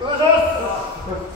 Todos.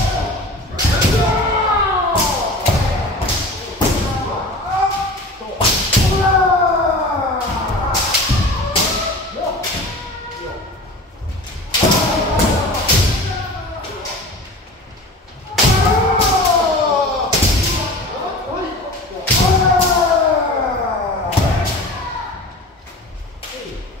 Hey.